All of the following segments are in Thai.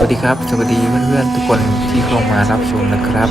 วัสดีครับ สวัสดีเพื่อนๆทุกคนที่เข้ามารับชมนะครับ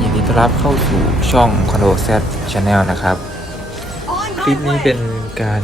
ยินดีต้อนรับเข้าสู่ช่องคอนโดแซดชาแนลนะครับ คลิปนี้เป็นการ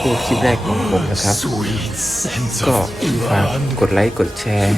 พูดคลิปแรกของผมนะครับ ก็ฝากกดไลค์กดแชร์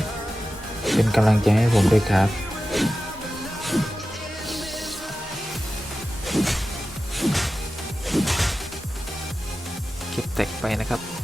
เป็นกำลังใจให้ผมด้วยครับ เก็บแตกไปนะครับ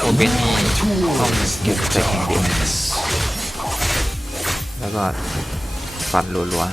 โอเบนนี่ต้องเก็บแตกอย่งเดียวแล้วก็ฟันรัว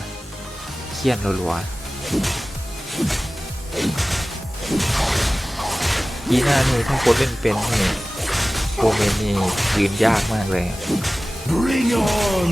ๆเคี่ยนรัวๆยีหน้านี่ถ้าคนเล่นเป็นนี่โอเมนนี่ยืนยากมากเลย Bring on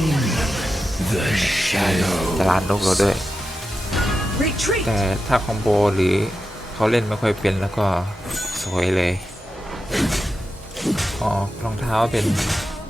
the shadow. จะลานนกเราด้วย แต่ถ้าคอมโบหรือเขาเล่นไม่ค่อยเป็นแล้วก็สวยเลย ออกรองเท้าเป็น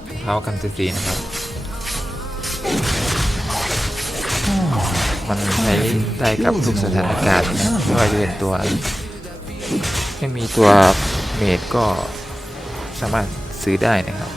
รองเท้ากันซีนะครับ มันใช้ได้กับทุกสถานการณ์นะไม่ว่าจะเป็นตัวไม่มีตัวเมดก็สามารถซื้อได้นะครับ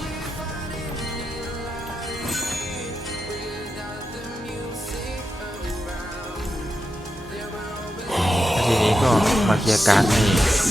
ทีนี้ก็มาเคลียร์การดให้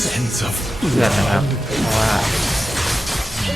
Sense of เพื่อนนะครับ เพราะว่า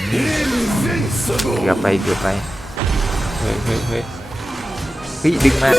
เกือบไปเกือบไปเฮ้ยเฮ้ยเฮ้ยเฮ้ยดึงมา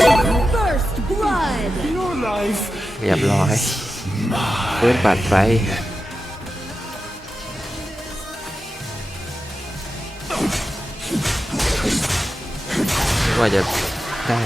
First blood! your life. เรียบร้อยเพื่อนปัดไปนึกว่าจะได้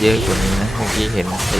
เยอะกว่านี้นะเมื่อกี้เห็นไอ้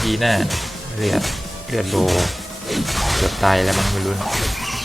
ทีหน้าเลือดเลือดโลเกือบตายแล้วมันไม่รู้นะ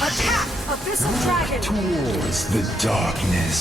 Attack! Abyssal dragon! Towards the darkness.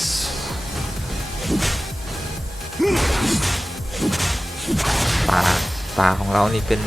ป่าป่าของเรานี่เป็น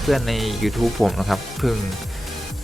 เพื่อนใน YouTube ผมนะครับเพิ่ง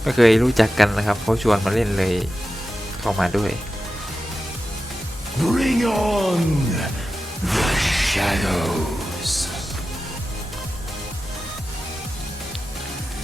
ไม่เคยรู้จักกันนะครับเขาชวนมาเล่นเลยเข้ามาด้วย Bring on the shadows.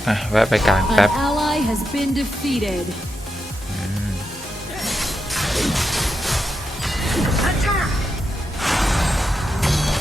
อะแวะไปกลาง An แป๊บ ally has been defeated.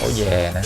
โอ้แย่นะ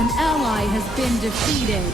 An ally has been defeated.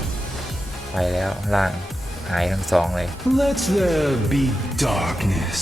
ไปแล้วล่างหายทั้งสองเลย Let there be darkness.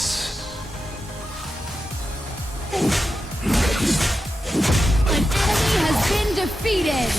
An enemy has been defeated.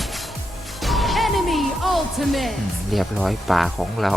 Enemy ultimate. เรียบร้อยป่าของเรา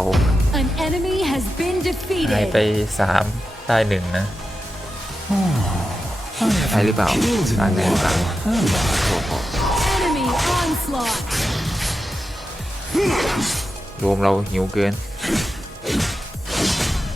An enemy has been หายไป defeated. สามได้หนึ่งนะ ใช่หรือเปล่า Killed ตาย in หรือเปล่า Enemy onslaught. รวมเราหิวเกิน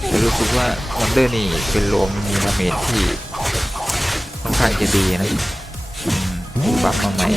แต่รู้สึกว่าวันเดอร์นี่เป็นรวมมีดาเมจที่ค่อนข้างจะดีนะอืมปรับมาใหม่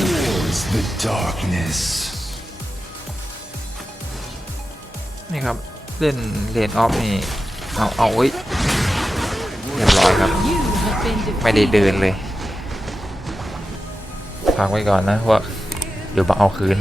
นี่ครับ เล่นเลนออฟนี่ เอา เอาเว้ยเรียบร้อยครับ ไม่ได้เดิน defeated. เลยพักไว้ก่อนนะว่าเดี๋ยวมาเอาคืน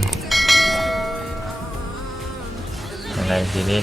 ยังไงทีนี้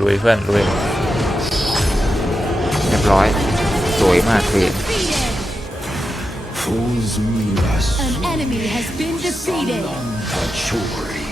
ลุยเพื่อนลุยเรียบร้อย สวยมากเลย Defeated. Fools me as An enemy has been defeated. Pachori.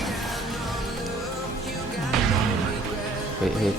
เฮ้ยเฮ้ย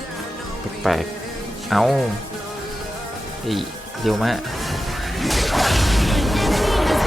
แปลกๆเอาอี เดี๋ยวมา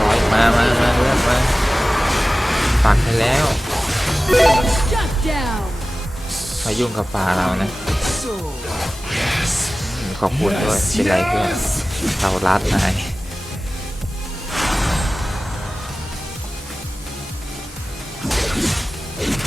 ร้อยมามามาเพื่อนมาปักให้แล้ว Shut down. มายุ่งกับป่าเรานะอืมขอบคุณด้วยเป็นไรเพื่อนเราลัดนาย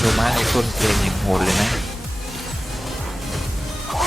ดูมาในต้นเกมอย่างโหดเลยนะ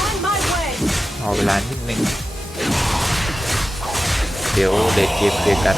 On my way. เอาเวลานิดนึง เดี๋ยวเด็กเกมเดียวกัน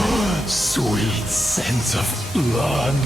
Sweet sense of blood.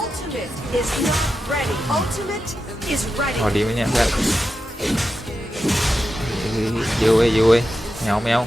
Ultimate is not ready. Ultimate is ready. พอดีไหมเนี่ยเพื่อนเฮ้ยเดี๋ยวเว้ยเดี๋ยวเว้ยแมวแมว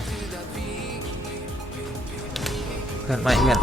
เพื่อนไม่เพื่อน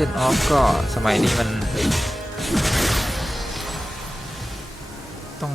ล่นออฟก็สมัยนี้มัน ต้อง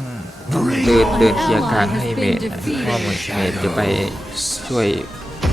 เดินเดินเคลียร์กลางให้เมดนะเพราะว่าเมดจะไปช่วย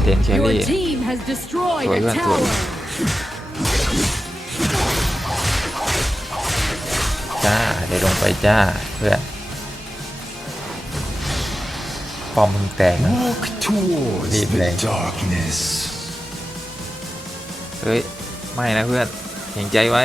เดนแค Your รี่ team has destroyed Rồi, a bạn tower. จ้าเดี๋ยวลงไปจ้าเพื่อนปอมมึงแตกนะ Walk towards Leave the lane. darkness. เฮ้ย ไม่นะเพื่อนแข็งใจไว้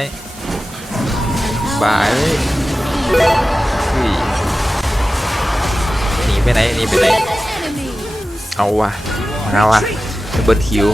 บายเฮ้ยหนีไปไหนหนีไปไหนเอาวะมาว่ะดับเบิลคิว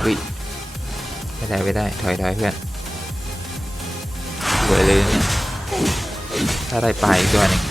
เฮ้ยไม่ได้ไม่ได้ถอยถอยเพื่อนสวยเลยเนี่ยถ้าได้ไปอีกตัวหนึง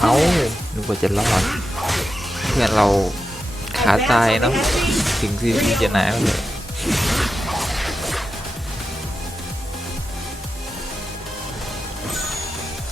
เอานึกว่าจะรอดเพื่อนเราขาตายเนาะถึงซีซีจะหนาวเลย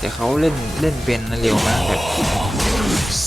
แต่เขาเล่นเล่นเป็นนะเร็วมากแบบ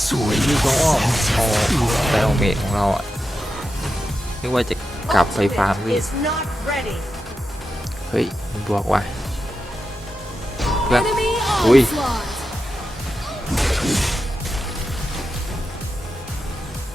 Sweet ที่เขาอ้อมเอาไดโอเมทของเราอะนึกว่าจะกลับไปฟาร์ม Ultimate พี่ is not ready. เฮ้ยมันบวกว่ะเพื่อน Enemy Ui. onslaught.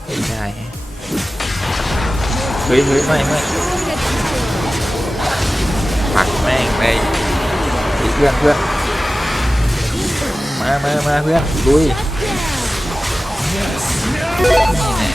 ไม่ได้แฮะเฮ้ยเฮ้ยไม่ไม่ Destroyed a tower. ผลักแม่งเลยเฮ้ยเพื่อนเพื่อน มามามาเพื่อนลุย Shut down. นี่แน่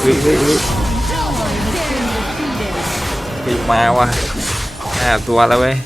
เฮ้ยเฮ้ยเฮ้ย Ally has been defeated. เฮ้ยมาว่ะห้าตัวแล้วเว้ย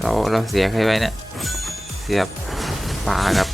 เราเราเสียใครไว้เนี่ย เสียปลากับ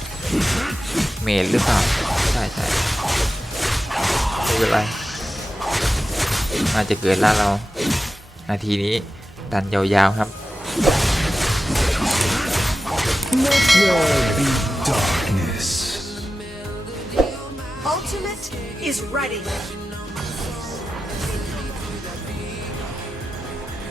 เมดหรือเปล่า ใช่ใช่ไม่เป็นไรน่าจะเกิดล่าเรา นาทีนี้ดันยาวๆครับ Let there be darkness. Ultimate is ready.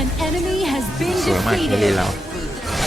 An enemy has been สวยมากที่เล่น defeated. เรา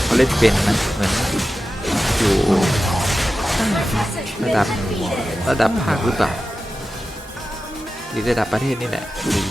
เขาเล่นเป็นนะเหมือนอยู่ระดับระดับภาคหรือเปล่า หรือระดับประเทศนี่แหละสี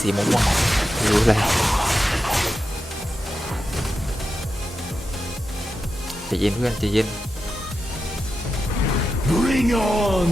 สีม่วงๆไม่รู้เลยใจะเย็นเพื่อนใจะเย็น Bring on!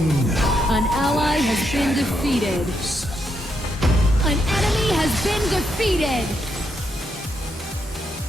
An ally has been defeated. An enemy has been defeated.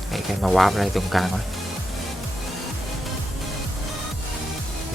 ใครใครมาวาร์ปอะไรตรงกลางวะ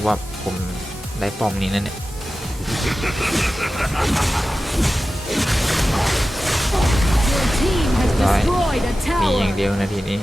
ว่าผมได้ป้อมนี้นั่นเนี่ย Your team has Rồi. destroyed a มีอย่าง tower. เดียวนาทีนี้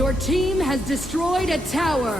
Your team has destroyed a tower.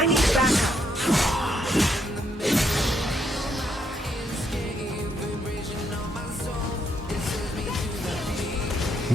I need backup.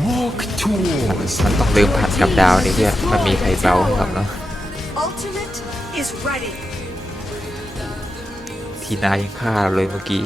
Walk towards มันต้องลืมผ่านกับดาวนี่เพื่อนมันมีใครเบาครับเนาะ Ultimate is ready. ทีนายังฆ่าเราเลยเมื่อกี้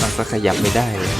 มันก็ขยับไม่ได้เลย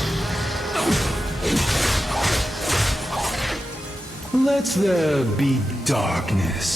Let there be darkness.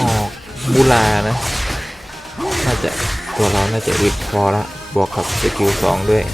ออกมูลานะ น่าจะตัวเราน่าจะอึดพอละ บวกกับสกิลสองด้วย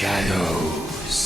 shadows.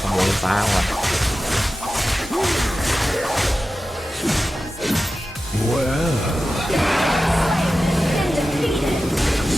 ขโมยฟ้าว่ะ Well,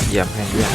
เยี่ยมให้เยี่ยม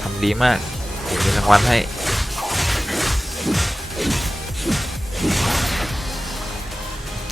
ทำดีมากผมมีรางวัลให้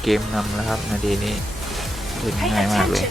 เกมนำแล้วครับนาทีนี้เล่นง่ายมากเลย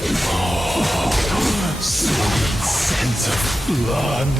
attention to Dragon Lane. sweet scent of blood.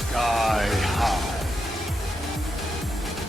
Sky high.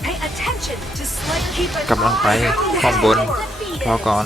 Pay attention to Slayer. Keep an กำลังไป eye on ข้อมบน Tower. พอก่อน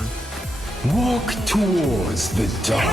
Walk towards the dark.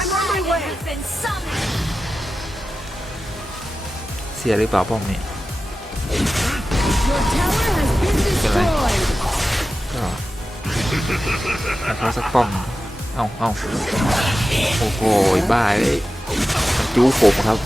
I'm on my way. Has been summoned. เสียหรือเปล่าป้อมนี่ Your tower has been destroyed. ก็ให้เขาสักป้อมเอ้าเอ้าโอ้โหบ้าเลยมันจู้ผมครับ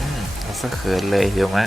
อืมเอาสักเขินเลยเดี๋ยวมะ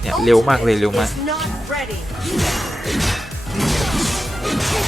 เนี่ยเร็วมากเลยเร็วมาก Is not ready.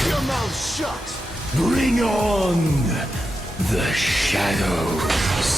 Your mouth shut. Bring on the shadows.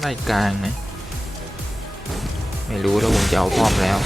ไล่กลางนะ ไม่รู้แล้วผมจะเอาป้อมแล้ว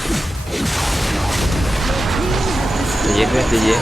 จะเย็นด้วยจะเย็น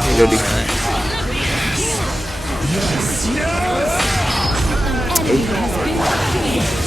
ให้เราดึงนะ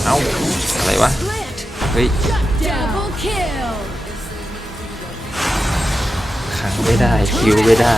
เอาอะไรวะ เฮ้ย ขังไม่ได้คิวไม่ได้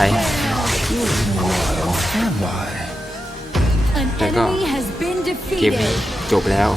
แต่ก็เกมจบแล้ว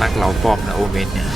รักเราป้อมนะโอเมนเนี่ย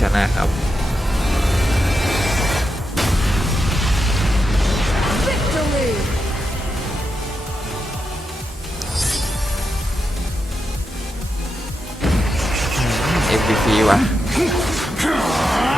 ชนะครับ victory. MVP วะ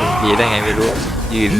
MVP ได้ไงไม่รู้ ยืน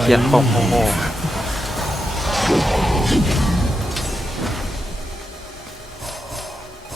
เคียนปอมโง่ๆ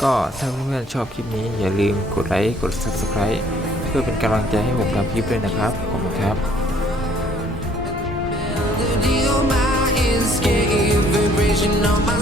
ก็ถ้าเพื่อนๆชอบคลิปนี้อย่าลืมกดไลค์ กด Subscribe เพื่อเป็นกำลังใจให้ผมทำคลิปด้วยนะครับ ขอบคุณครับ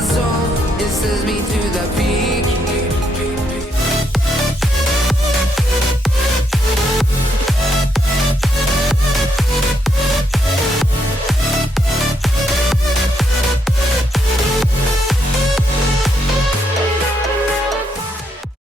soul. It sends me to the peak.